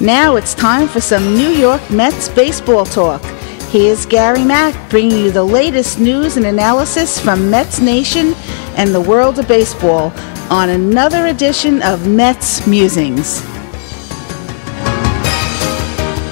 Now it's time for some New York Mets baseball talk. Here's Gary Mack bringing you the latest news and analysis from Mets Nation and the world of baseball on another edition of Mets Musings.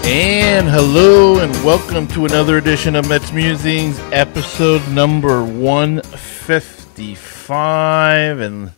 And hello, and welcome to another edition of Mets Musings, episode number 155. And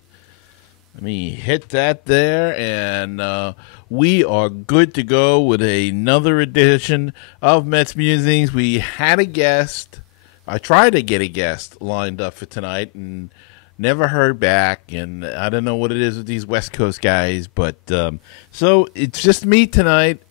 let me hit that there, and uh, we are good to go with another edition of Mets Musings. We had a guest. I tried to get a guest lined up for tonight, and never heard back. And I don't know what it is with these West Coast guys, but um, so it's just me tonight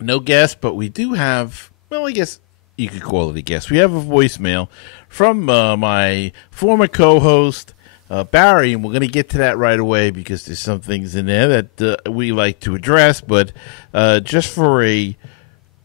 no guest, but we do have, well, I guess you could call it a guest. We have a voicemail from uh, my former co host, uh, Barry, and we're going to get to that right away because there's some things in there that uh, we like to address. But uh, just for a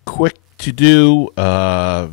quick to do, uh,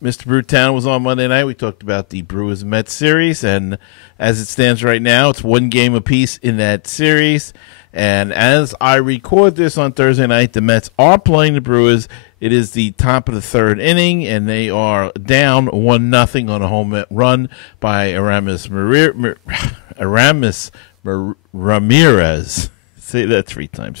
Mr. Brewtown was on Monday night. We talked about the Brewers Mets series, and as it stands right now, it's one game apiece in that series. And as I record this on Thursday night, the Mets are playing the Brewers. It is the top of the third inning, and they are down one nothing on a home run by Aramis Maria, Aramis Ramirez. Say that three times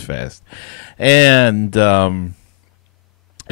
fast. And um,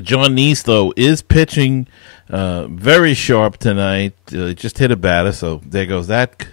Jon Nieslow is pitching uh, very sharp tonight. Uh, just hit a batter, so there goes that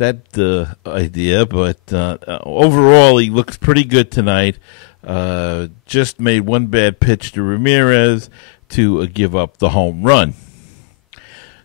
that uh, idea, but uh, overall, he looks pretty good tonight. Uh, just made one bad pitch to Ramirez to uh, give up the home run.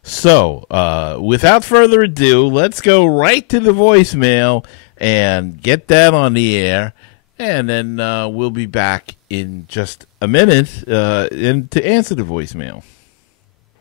So, uh, without further ado, let's go right to the voicemail and get that on the air, and then uh, we'll be back in just a minute and to answer the voicemail.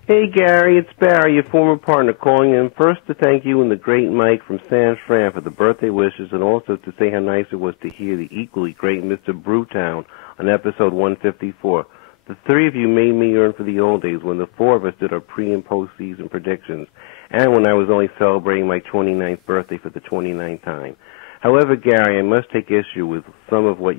Hey Gary, it's Barry, your former partner, calling in first to thank you and the great Mike from San Fran for the birthday wishes and also to say how nice it was to hear the equally great Mr. Brewtown on episode 154. The three of you made me yearn for the old days when the four of us did our pre and post season predictions and when I was only celebrating my 29th birthday for the 29th time. However, Gary, I must take issue with some of what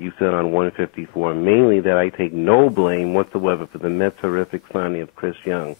you said on 154, mainly that I take no blame whatsoever for the Mets' horrific signing of Chris Young.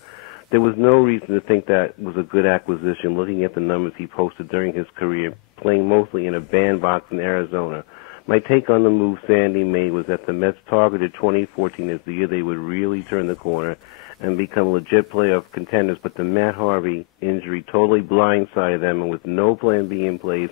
There was no reason to think that was a good acquisition looking at the numbers he posted during his career, playing mostly in a bandbox in Arizona. My take on the move Sandy made was that the Mets targeted 2014 as the year they would really turn the corner and become a legit playoff contenders, but the Matt Harvey injury totally blindsided them, and with no plan B in place,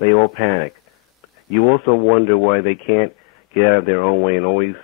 they all panic. You also wonder why they can't get out of their own way and always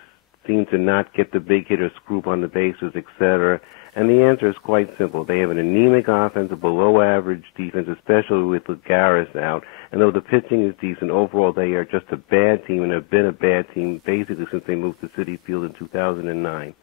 seem to not get the big hitter scoop on the bases, etc. And the answer is quite simple. They have an anemic offense, a below average defense, especially with Lagares out. And though the pitching is decent, overall they are just a bad team and have been a bad team basically since they moved to Citi Field in 2009.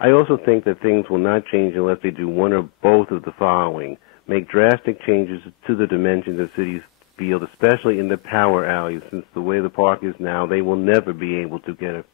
I also think that things will not change unless they do one or both of the following. Make drastic changes to the dimensions of Citi Field, especially in the power alleys, since the way the park is now, they will never be able to get a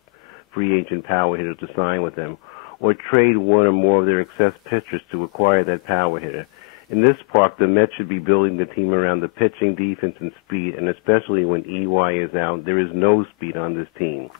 free agent power hitter to sign with them or trade one or more of their excess pitchers to acquire that power hitter. In this park, the Mets should be building the team around the pitching, defense, and speed, and especially when EY is out, there is no speed on this team.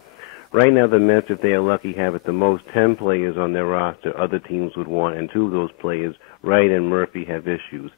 Right now, the Mets, if they are lucky, have at the most 10 players on their roster other teams would want, and two of those players, Wright and Murphy, have issues.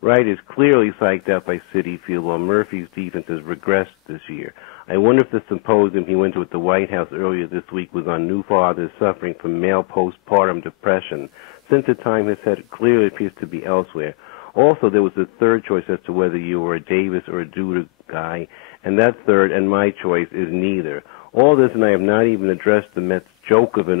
Wright is clearly psyched out by Citi Field, while Murphy's defense has regressed this year. I wonder if the symposium he went to at the White House earlier this week was on new fathers suffering from male postpartum depression. Since the time his head clearly appears to be elsewhere. Also, there was a third choice as to whether you were a Davis or a Duda guy, and that third and my choice is neither. All this, and I have not even addressed the Mets' joke of an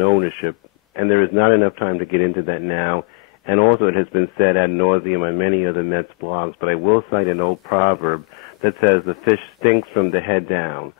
ownership, and there is not enough time to get into that now. And also, it has been said ad nauseum on many other Mets blogs, but I will cite an old proverb that says the fish stinks from the head down.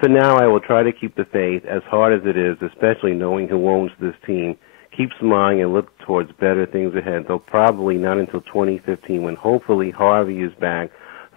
For now, I will try to keep the faith, as hard as it is, especially knowing who owns this team. Keep smiling and look towards better things ahead, though probably not until 2015 when hopefully Harvey is back,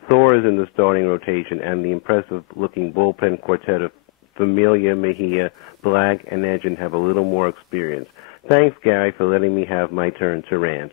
Thor is in the starting rotation, and the impressive looking bullpen quartet of Familia, Mejia, Black, and Edgin have a little more experience. Thanks, Gary, for letting me have my turn to rant.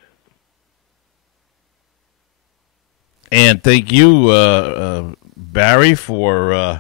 And thank you, uh, uh, Barry, for uh,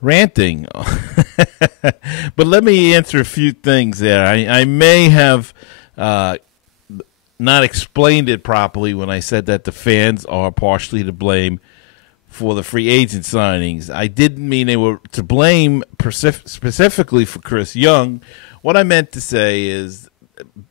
ranting. but let me answer a few things there. I, I may have uh, not explained it properly when I said that the fans are partially to blame for the free agent signings. I didn't mean they were to blame specifically for Chris Young. What I meant to say is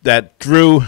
that through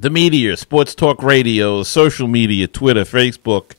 the media, sports talk radio, social media, Twitter, Facebook,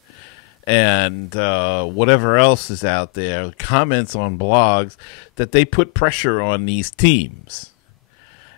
and uh, whatever else is out there, comments on blogs, that they put pressure on these teams.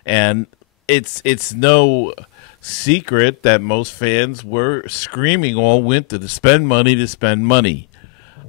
And it's it's no secret that most fans were screaming all winter to spend money to spend money.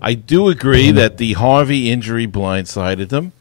I do agree that the Harvey injury blindsided them,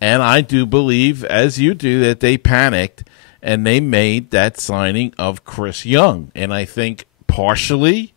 and I do believe, as you do, that they panicked and they made that signing of Chris Young. And I think partially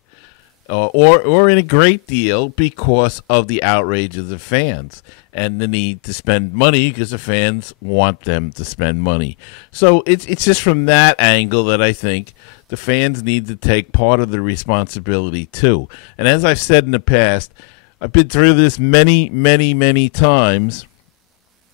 uh, or or in a great deal because of the outrage of the fans and the need to spend money because the fans want them to spend money. So it's it's just from that angle that I think the fans need to take part of the responsibility too. And as I've said in the past, I've been through this many, many, many times.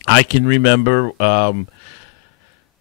I can remember um,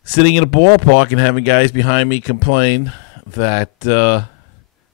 sitting in a ballpark and having guys behind me complain that. Uh,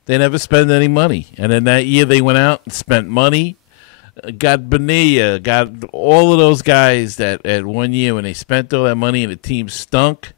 they never spend any money. And then that year they went out and spent money. Got Bonilla, got all of those guys that at one year when they spent all that money and the team stunk.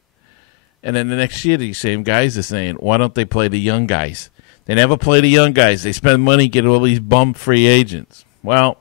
And then the next year, these same guys are saying, why don't they play the young guys? They never play the young guys. They spend money, get all these bum free agents. Well,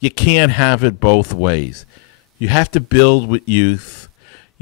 you can't have it both ways. You have to build with youth.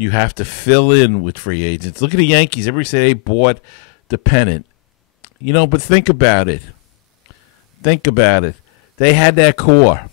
You have to fill in with free agents. Look at the Yankees. Everybody say they bought the pennant. You know, but think about it. Think about it. They had that core.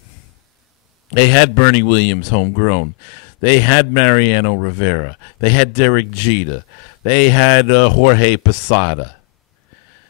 They had Bernie Williams homegrown. They had Mariano Rivera. They had Derek Jeter. They had uh, Jorge Posada.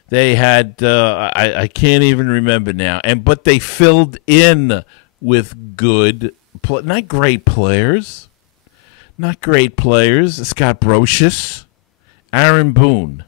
They had uh, I, I can't even remember now. And but they filled in with good, not great players, not great players. Scott Brosius, Aaron Boone.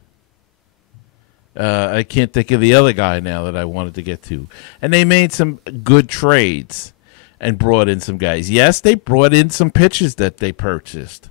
Uh, I can't think of the other guy now that I wanted to get to. And they made some good trades and brought in some guys. Yes, they brought in some pitches that they purchased.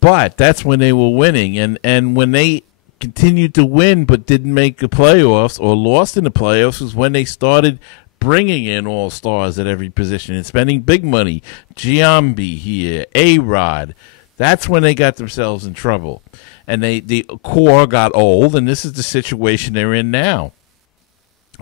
But that's when they were winning. And, and when they continued to win but didn't make the playoffs or lost in the playoffs was when they started bringing in all stars at every position and spending big money. Giambi here, A Rod. That's when they got themselves in trouble and they the core got old, and this is the situation they're in now.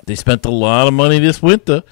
They spent a lot of money this winter,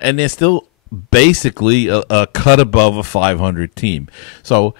and they're still basically a, a cut above a 500 team. So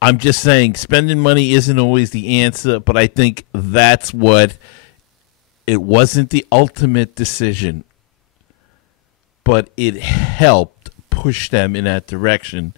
I'm just saying, spending money isn't always the answer, but I think that's what it wasn't the ultimate decision, but it helped push them in that direction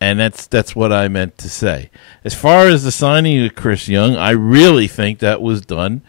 and that's that's what I meant to say. As far as the signing of Chris Young, I really think that was done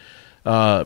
uh,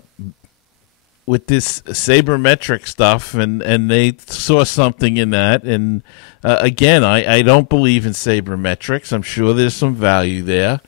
with this sabermetric stuff, and and they saw something in that. And uh, again, I I don't believe in sabermetrics. I'm sure there's some value there.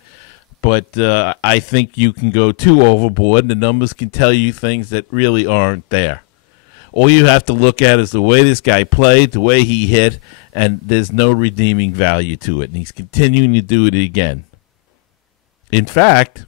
But uh, I think you can go too overboard, and the numbers can tell you things that really aren't there. All you have to look at is the way this guy played, the way he hit, and there's no redeeming value to it. And he's continuing to do it again. In fact,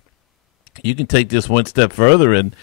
you can take this one step further. And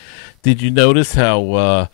did you notice how? Uh,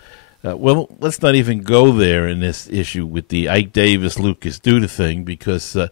uh, well, let's not even go there in this issue with the Ike Davis Lucas Duda thing because uh,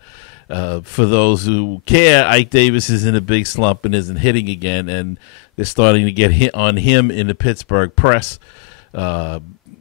uh, for those who care, Ike Davis is in a big slump and isn't hitting again, and they're starting to get hit on him in the Pittsburgh press. Uh,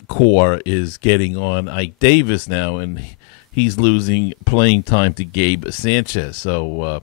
core is getting on Ike Davis now, and he's losing playing time to Gaby Sanchez. So uh,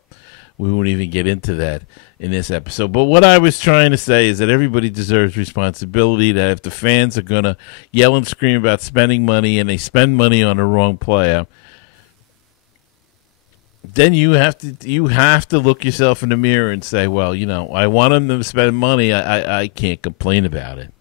we won't even get into that in this episode. But what I was trying to say is that everybody deserves responsibility. That if the fans are going to yell and scream about spending money and they spend money on the wrong player, then you have to you have to look yourself in the mirror and say, well, you know, I want them to spend money. I, I, I can't complain about it.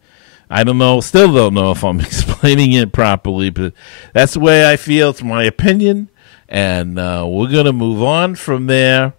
I don't know, still don't know if I'm explaining it properly, but that's the way I feel. It's my opinion, and uh, we're going to move on from there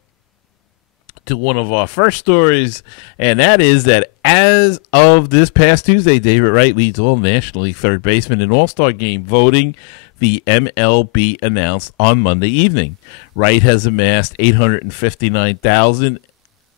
to one of our first stories, and that is that as of this past Tuesday, David Wright leads all National League third baseman in All Star game voting. The MLB announced on Monday evening. Wright has amassed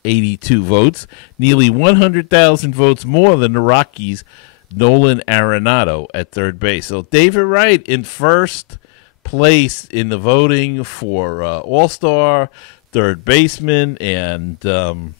859,082 votes, nearly 100,000 votes more than the Rockies' Nolan Arenado at third base. So David Wright in first place in the voting for uh, All Star third baseman, and um,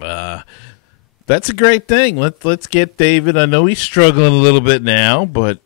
uh, that's a great thing. Let's let's get David. I know he's struggling a little bit now, but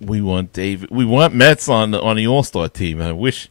we want David. We want Mets on on the All Star team. I wish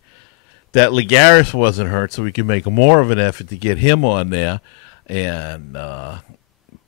that Lagares wasn't hurt, so we could make more of an effort to get him on there. And uh,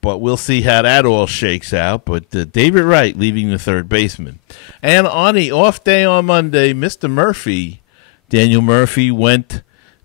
but we'll see how that all shakes out. But uh, David Wright leaving the third baseman, and on the off day on Monday, Mister Murphy Daniel Murphy went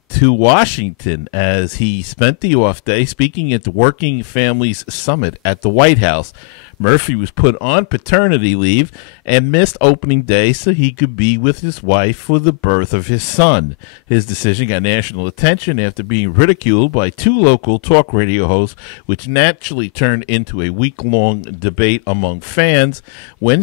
to Washington as he spent the off day speaking at the Working Families Summit at the White House. Murphy was put on paternity leave and missed opening day so he could be with his wife for the birth of his son. His decision got national attention after being ridiculed by two local talk radio hosts, which naturally turned into a week long debate among fans when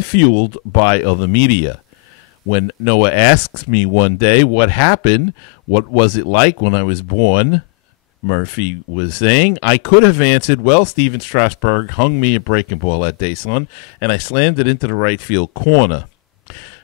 fueled by other media. When Noah asks me one day what happened, what was it like when I was born, Murphy was saying, I could have answered, well, Stephen Strasburg hung me a breaking ball that day, son, and I slammed it into the right field corner.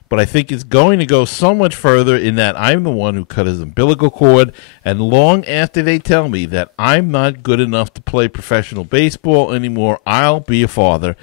But I think it's going to go so much further in that I'm the one who cut his umbilical cord, and long after they tell me that I'm not good enough to play professional baseball anymore, I'll be a father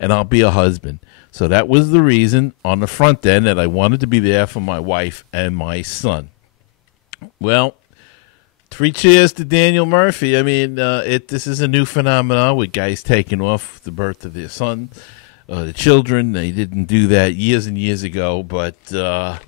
and I'll be a husband. So that was the reason on the front end that I wanted to be there for my wife and my son. Well, three cheers to Daniel Murphy. I mean, uh, it this is a new phenomenon with guys taking off the birth of their son, uh, the children. They didn't do that years and years ago, but uh,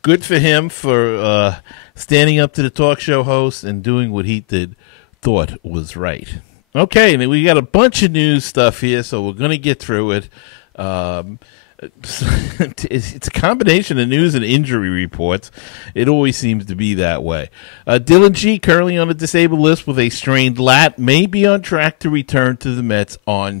good for him for uh, standing up to the talk show host and doing what he did, thought was right. Okay, I mean, we got a bunch of news stuff here, so we're going to get through it. Um, it's a combination of news and injury reports. It always seems to be that way. Uh, Dillon Gee, currently on the disabled list with a strained lat, may be on track to return to the Mets on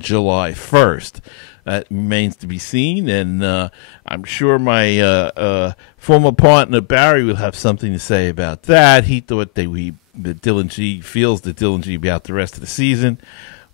July 1st. That remains to be seen, and uh, I'm sure my uh, uh former partner Barry will have something to say about that. He thought that we that Dillon Gee feels that Dillon Gee be out the rest of the season.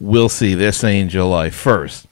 We'll see. They're saying July 1st.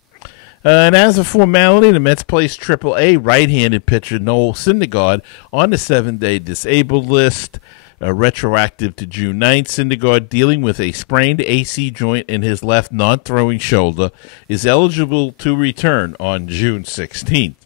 Uh, and as a formality, the Mets placed AAA right-handed pitcher Noah Syndergaard on the seven-day disabled list, uh, retroactive to June 9th. Syndergaard, dealing with a sprained AC joint in his left non-throwing shoulder, is eligible to return on June 16th.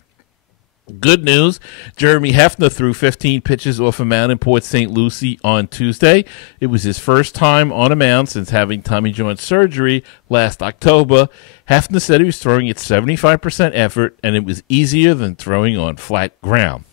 Good news Jeremy Hefner threw 15 pitches off a mound in Port St. Lucie on Tuesday. It was his first time on a mound since having Tommy John surgery last October. Hefner said he was throwing at 75% effort and it was easier than throwing on flat ground.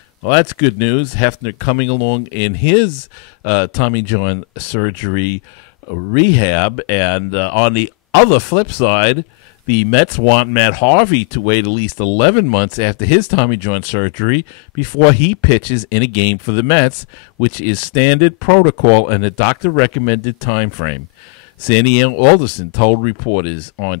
Well, that's good news. Hefner coming along in his uh, Tommy John surgery rehab. And uh, on the other flip side, the Mets want Matt Harvey to wait at least 11 months after his Tommy John surgery before he pitches in a game for the Mets, which is standard protocol and a doctor recommended time frame. Sandy Alderson told reporters on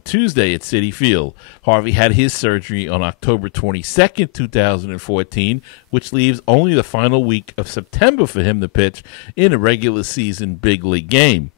Tuesday at Citi Field Harvey had his surgery on October 22, 2014, which leaves only the final week of September for him to pitch in a regular season big league game.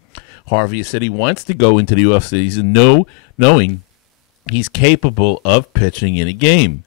Harvey said he wants to go into the offseason know, knowing he's capable of pitching in a game.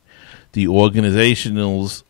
The organizational's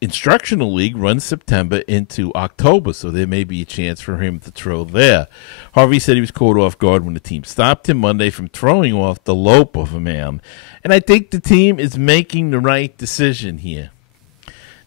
instructional league runs September into October, so there may be a chance for him to throw there. Harvey said he was caught off guard when the team stopped him Monday from throwing off the lope of a man. And I think the team is making the right decision here.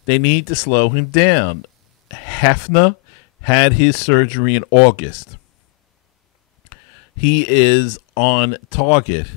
They need to slow him down. Hefner had his surgery in August. He is on target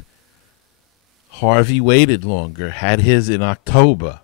Harvey waited longer, had his in October.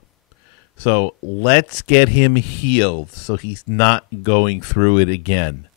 So let's get him healed so he's not going through it again.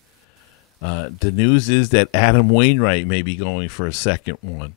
Uh, the news is that Adam Wainwright may be going for a second one.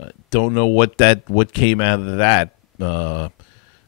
Uh, don't know what that what came out of that uh,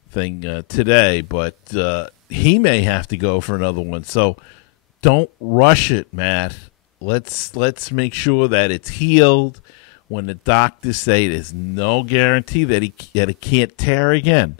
thing uh, today, but uh, he may have to go for another one. So don't rush it, Matt. Let's let's make sure that it's healed. When the doctors say there's no guarantee that he that it can't tear again,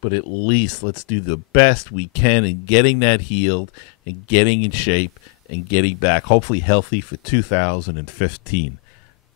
but at least let's do the best we can in getting that healed and getting in shape and getting back, hopefully healthy for 2015.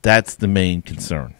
That's the main concern.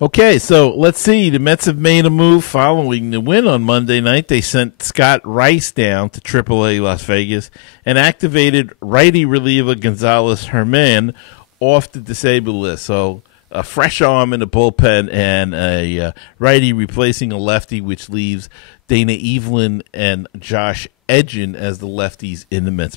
Okay, so let's see. The Mets have made a move following the win on Monday night. They sent Scott Rice down to AAA Las Vegas and activated righty reliever Gonzalez Germen off the disabled list. So a fresh arm in the bullpen and a uh, righty replacing a lefty, which leaves Dana Eveland and Josh Edgin as the lefties in the Mets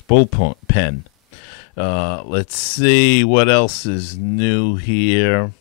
bullpen. Uh, let's see what else is new here.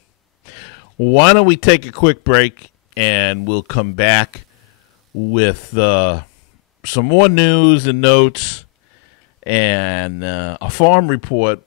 Why don't we take a quick break and we'll come back with uh, some more news and notes and uh, a farm report,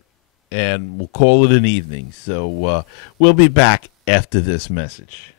and we'll call it an evening. So uh, we'll be back after this message.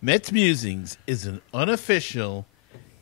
Mets Musings is an unofficial,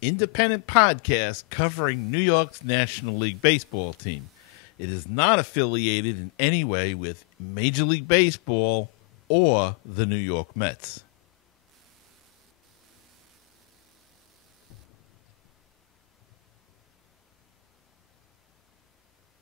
independent podcast covering New York's National League Baseball team. It is not affiliated in any way with Major League Baseball or the New York Mets.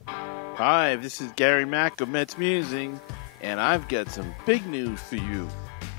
Hi, this is Gary Mack of Mets Musing, and I've got some big news for you.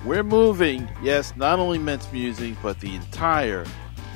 We're moving, yes, not only Mets Musing, but the entire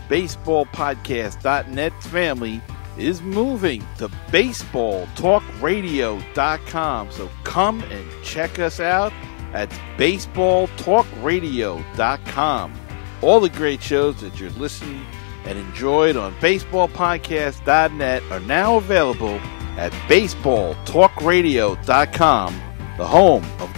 BaseballPodcast.net family is moving to BaseballTalkRadio.com. So come and check us out that's baseballtalkradio.com. All the great shows that you're listening and enjoyed on baseballpodcast.net are now available at baseballtalkradio.com, the home of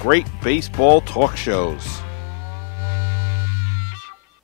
great baseball talk shows.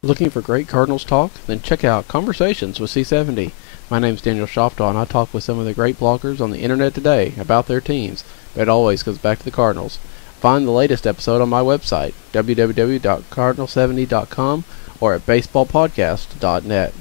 Looking for great Cardinals talk? Then check out Conversations with C70. My name is Daniel Shoptaw, and I talk with some of the great bloggers on the internet today about their teams, but it always goes back to the Cardinals. Find the latest episode on my website, www.cardinal70.com or at baseballpodcast.net.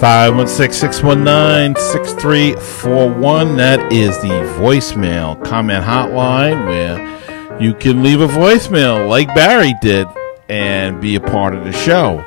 Five one six six one nine six three four one. That is the voicemail comment hotline where you can leave a voicemail like Barry did and be a part of the show.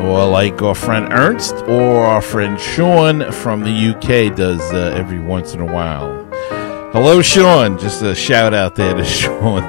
Or like our friend Ernst or our friend Sean from the UK does uh, every once in a while. Hello, Sean. Just a shout out there to Sean.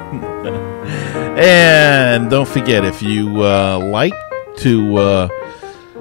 and don't forget, if you uh, like to uh,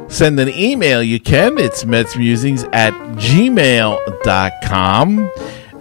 send an email, you can. It's metsmusings at gmail.com.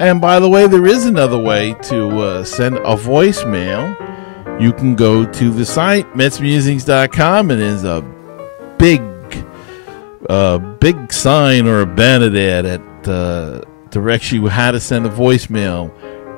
And by the way, there is another way to uh, send a voicemail. You can go to the site, metsmusings.com, and there's a big, uh, big sign or a banner there that uh, directs you how to send a voicemail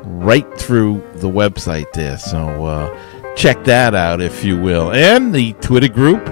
right through the website there. So uh, check that out, if you will. And the Twitter group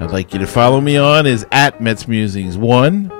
I'd like you to follow me on is at metsmusings1.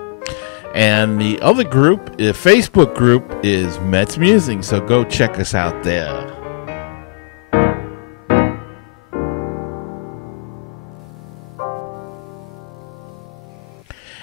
And the other group, the Facebook group, is Mets Musing. So go check us out there.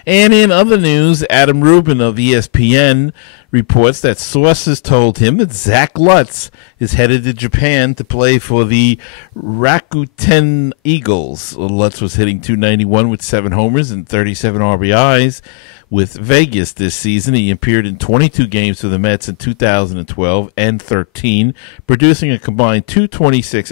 And in other news, Adam Rubin of ESPN reports that sources told him that Zach Lutz is headed to Japan to play for the Rakuten Eagles. Lutz was hitting 291 with seven homers and 37 RBIs with Vegas this season. He appeared in 22 games for the Mets in 2012 and 13, producing a combined 226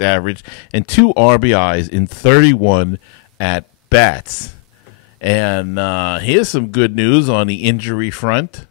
average and two RBIs in 31 at bats. And uh, here's some good news on the injury front.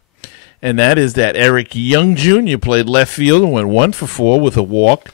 And that is that Eric Young Jr. played left field and went one for four with a walk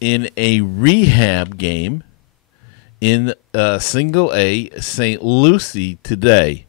in a rehab game in uh, single A St. Lucie today.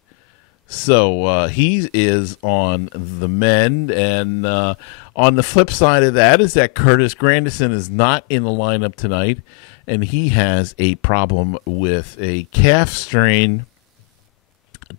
So uh, he is on the mend. And uh, on the flip side of that is that Curtis Granderson is not in the lineup tonight and he has a problem with a calf strain.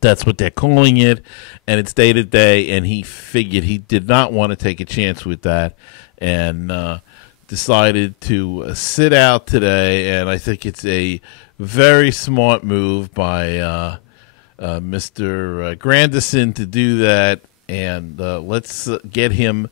That's what they're calling it, and it's day to day. And he figured he did not want to take a chance with that, and uh, decided to uh, sit out today. And I think it's a very smart move by uh, uh, Mr. Granderson to do that. And uh, let's uh, get him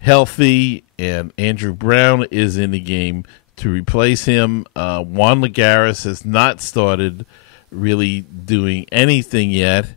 healthy. And Andrew Brown is in the game to replace him. Uh, Juan Lagares has not started really doing anything yet.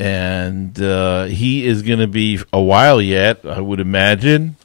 And uh, he is going to be a while yet, I would imagine.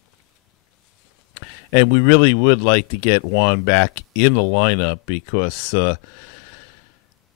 And we really would like to get Juan back in the lineup because uh,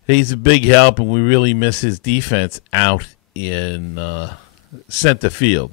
he's a big help, and we really miss his defense out in uh, center field.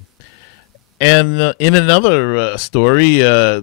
And uh, in another uh, story, uh,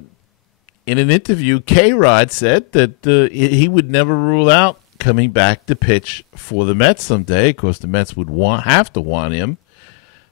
in an interview, K Rod said that uh, he would never rule out coming back to pitch for the Mets someday. Of course, the Mets would want have to want him.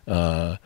Uh,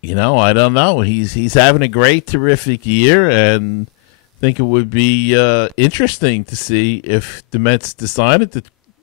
you know, I don't know. He's he's having a great, terrific year, and think it would be uh, interesting to see if the Mets decided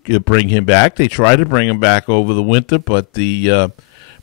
to bring him back. They tried to bring him back over the winter, but the uh,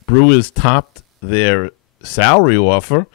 Brewers topped their salary offer,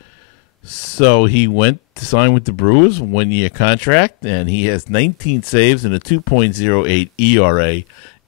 so he went to sign with the Brewers, one year contract, and he has 19 saves and a 2.08 ERA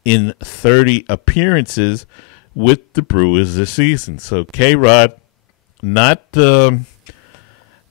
in 30 appearances with the Brewers this season. So K Rod not uh,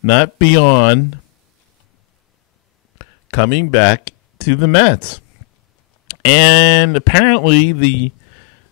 not beyond coming back to the Mets. And apparently the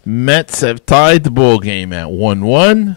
Mets have tied the ball game at 1-1.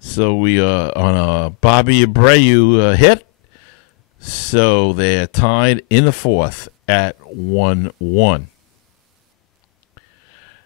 So we are on a Bobby Abreu uh, hit. So they're tied in the fourth at 1-1.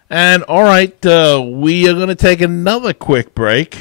And all right, uh, we are going to take another quick break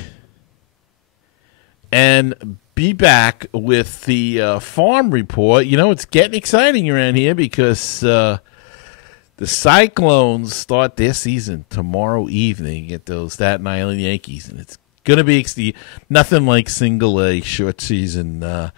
and be back with the uh, farm report. You know, it's getting exciting around here because uh, the Cyclones start their season tomorrow evening at those Staten Island Yankees, and it's going to be nothing like single A short season uh,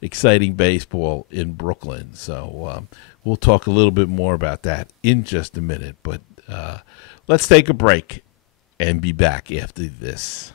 exciting baseball in Brooklyn. So um, we'll talk a little bit more about that in just a minute. But uh, let's take a break and be back after this.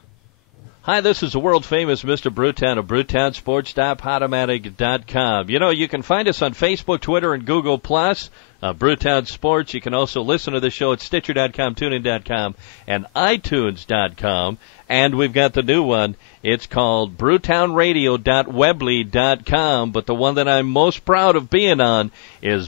Hi, this is the world famous Mr. Brewtown of BrewtownSports.podomatic.com. You know, you can find us on Facebook, Twitter, and Google Plus. Uh, Brewtown Sports. You can also listen to the show at Stitcher.com, TuneIn.com, and iTunes.com. And we've got the new one. It's called BrewtownRadio.weebly.com. But the one that I'm most proud of being on is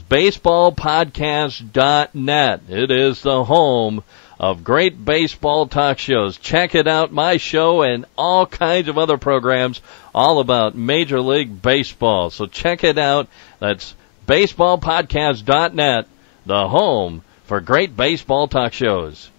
BaseballPodcast.net. It is the home of great baseball talk shows. Check it out, my show and all kinds of other programs all about Major League Baseball. So check it out. That's baseballpodcast.net, the home for great baseball talk shows.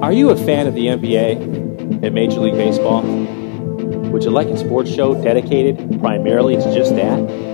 Are you a fan of the NBA and Major League Baseball? Would you like a sports show dedicated primarily to just that?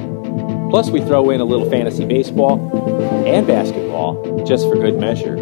Plus, we throw in a little fantasy baseball and basketball just for good measure.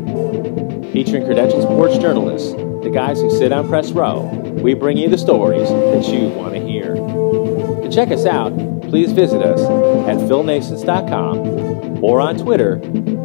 Featuring credentialed sports journalists, the guys who sit on press row, we bring you the stories that you want to hear. To check us out, please visit us at philnasons.com or on Twitter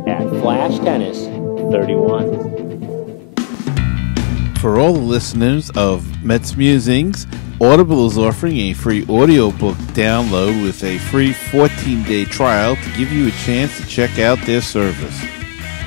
at FlashTennis31. For all the listeners of Mets Musings, Audible is offering a free audiobook download with a free 14 day trial to give you a chance to check out their service.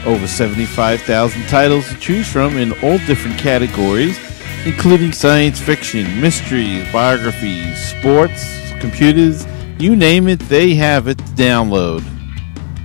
Over 75,000 titles to choose from in all different categories, including science fiction, mysteries, biographies, sports, computers, you name it, they have it to download.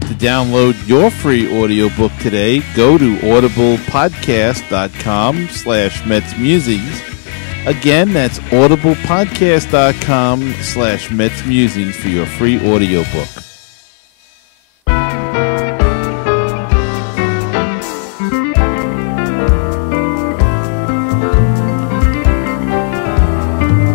To download your free audiobook today, go to audiblepodcast.com slash metsmusings. Again, that's audiblepodcast.com slash metsmusings for your free audiobook.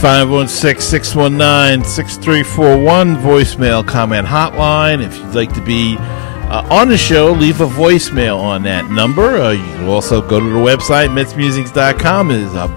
Five one six six one nine six three four one voicemail comment hotline. If you'd like to be uh, on the show, leave a voicemail on that number. Uh, you can also go to the website, metsmusings.com. Is a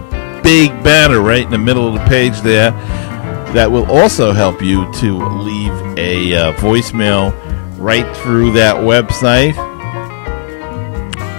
big banner right in the middle of the page there that will also help you to leave a uh, voicemail right through that website.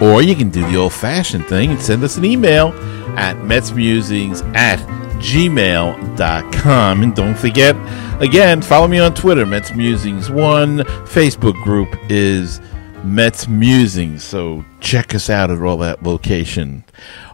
Or you can do the old fashioned thing and send us an email at metsmusings at gmail.com. And don't forget, again, follow me on Twitter, Mets Musings 1. Facebook group is Mets Musings. So check us out at all that location.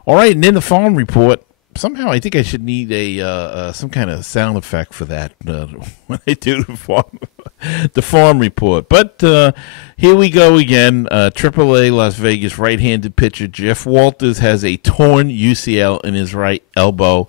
All right, and then the farm report somehow I think I should need a uh, uh, some kind of sound effect for that uh, when I do the farm the farm report. But uh, here we go again. AAA uh, Las Vegas right-handed pitcher Jeff Walters has a torn UCL in his right elbow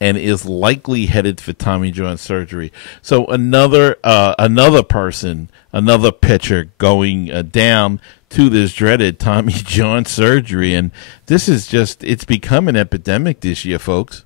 and is likely headed for Tommy John surgery. So another uh, another person, another pitcher going down to this dreaded Tommy John surgery, and this is just—it's become an epidemic this year, folks.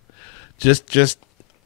Just, just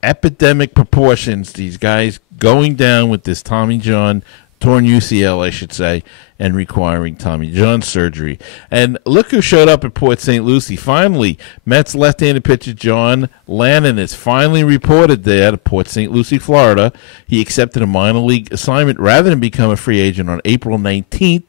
epidemic proportions. These guys going down with this Tommy John torn UCL, I should say, and requiring Tommy John surgery. And look who showed up at Port St. Lucie. Finally, Mets left-handed pitcher John Lannan is finally reported there to Port St. Lucie, Florida. He accepted a minor league assignment rather than become a free agent on April 19th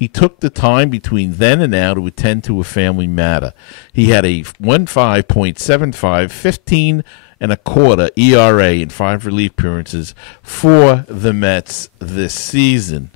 he took the time between then and now to attend to a family matter. He had a 1.5.75, 15 and a quarter ERA in five relief appearances for the Mets this season.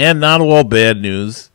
And not all bad news.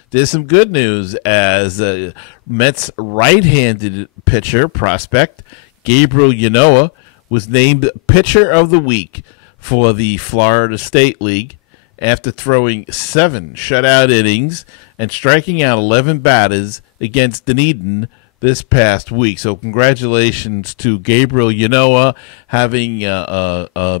There's some good news as uh, Mets right-handed pitcher prospect Gabriel Ynoa was named pitcher of the week for the Florida State League after throwing seven shutout innings and striking out 11 batters against Dunedin this past week. So, congratulations to Gabriel Ynoa having a, a, a,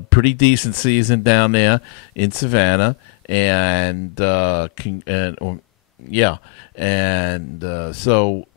pretty decent season down there in Savannah. And, uh, and or, yeah, and uh, so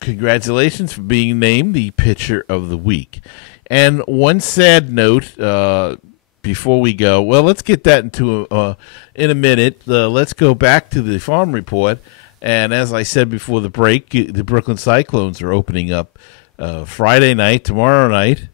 congratulations for being named the pitcher of the week. And one sad note, uh, before we go, well, let's get that into uh, in a minute. Uh, let's go back to the farm report. And as I said before the break, the Brooklyn Cyclones are opening up uh, Friday night, tomorrow night,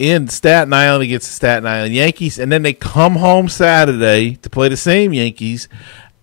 in Staten Island against the Staten Island Yankees, and then they come home Saturday to play the same Yankees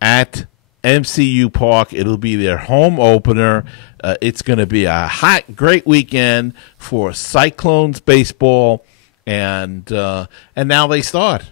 at MCU Park. It'll be their home opener. Uh, it's going to be a hot, great weekend for Cyclones baseball and uh, and now they start.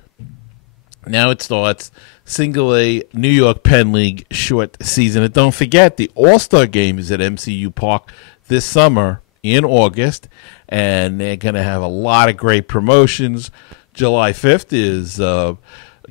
Now it starts single A New York Penn League short season. And don't forget the All Star game is at MCU Park this summer in August, and they're going to have a lot of great promotions. July fifth is. Uh,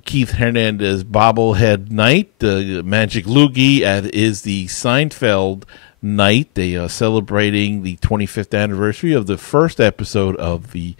Keith Hernandez bobblehead night. The uh, Magic Loogie is the Seinfeld night. They are celebrating the 25th anniversary of the first episode of the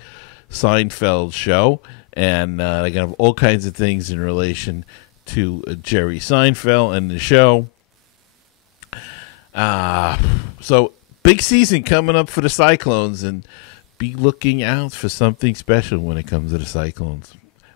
Seinfeld show, and uh, they have all kinds of things in relation to uh, Jerry Seinfeld and the show. Uh, so big season coming up for the Cyclones, and be looking out for something special when it comes to the Cyclones.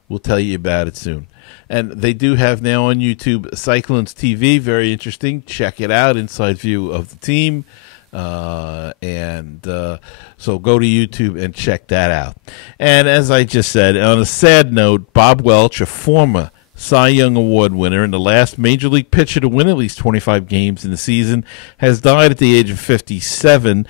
We'll tell you about it soon. And they do have now on YouTube Cyclones TV, very interesting. Check it out, inside view of the team. Uh, and uh, so go to YouTube and check that out. And as I just said, on a sad note, Bob Welch, a former Cy Young Award winner and the last major league pitcher to win at least 25 games in the season, has died at the age of 57,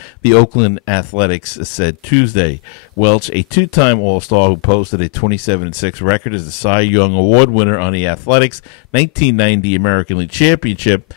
the Oakland Athletics said Tuesday. Welch, a two time All Star who posted a 27 6 record as the Cy Young Award winner on the Athletics 1990 American League Championship,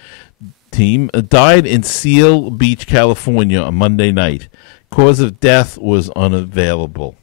team died in Seal Beach, California on Monday night. Cause of death was unavailable.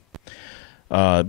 Uh,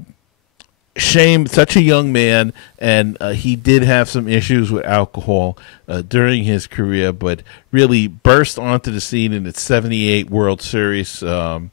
shame, such a young man, and uh, he did have some issues with alcohol uh, during his career, but really burst onto the scene in the 78 World Series. Um,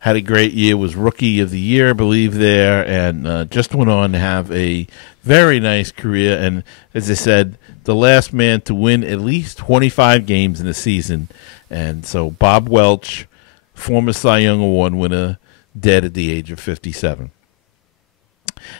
had a great year, was Rookie of the Year, I believe, there, and uh, just went on to have a very nice career. And as I said, the last man to win at least 25 games in a season. And so Bob Welch, former Cy Young Award winner, dead at the age of 57.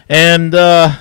And uh,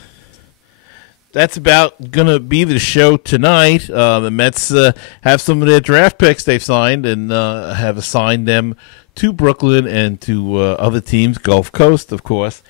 that's about going to be the show tonight. Uh, the Mets uh, have some of their draft picks they've signed and uh, have assigned them to Brooklyn and to uh, other teams, Gulf Coast, of course.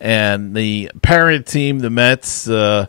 And the parent team, the Mets, uh,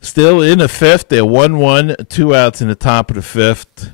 still in the fifth. They're 1 1, two outs in the top of the fifth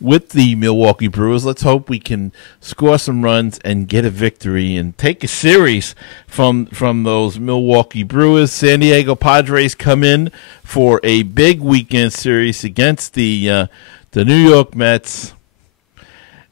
with the Milwaukee Brewers. Let's hope we can score some runs and get a victory and take a series from from those Milwaukee Brewers. San Diego Padres come in for a big weekend series against the uh, the New York Mets.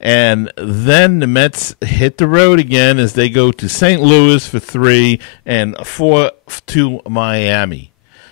And then the Mets hit the road again as they go to St. Louis for three and four to Miami.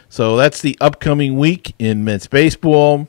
So that's the upcoming week in Mets baseball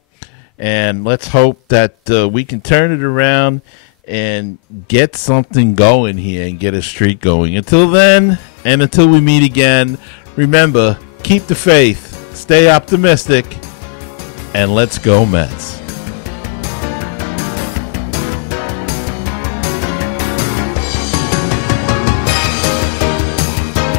and let's hope that uh, we can turn it around and get something going here and get a streak going. Until then, and until we meet again, remember keep the faith, stay optimistic, and let's go, Mets.